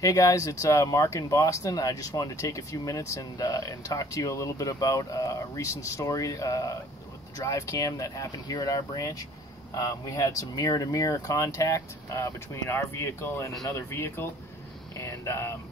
Hey guys, it's uh, Mark in Boston. I just wanted to take a few minutes and uh, and talk to you a little bit about uh, a recent story uh, with the DriveCam that happened here at our branch. Um, we had some mirror-to-mirror contact uh, between our vehicle and another vehicle, and um,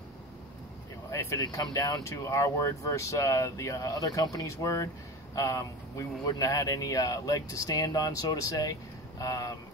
you know, if it had come down to our word versus uh, the other company's word, um, we wouldn't have had any leg to stand on, so to say. Um,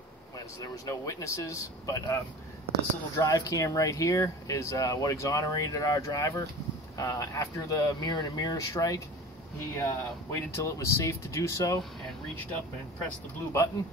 as there was no witnesses, but um, this little DriveCam right here is uh, what exonerated our driver. Uh, after the mirror-to-mirror strike, he uh, waited till it was safe to do so and reached up and pressed the blue button.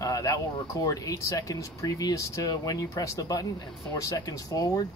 Uh, that will record 8 seconds previous to when you press the button and 4 seconds forward.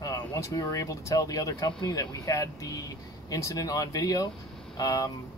Uh, once we were able to tell the other company that we had the incident on video, um,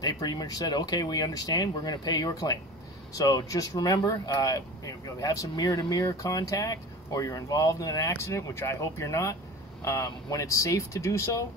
they pretty much said, okay, we understand, we're going to pay your claim. So just remember, uh, you have some mirror-to-mirror contact, or you're involved in an accident, which I hope you're not. Um, when it's safe to do so,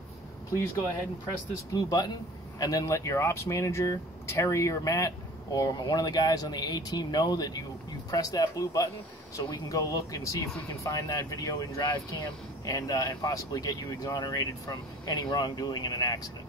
please go ahead and press this blue button, and then let your ops manager, Terry or Matt, or one of the guys on the A team know that you you pressed that blue button, so we can go look and see if we can find that video in DriveCam and uh, and possibly get you exonerated from any wrongdoing in an accident.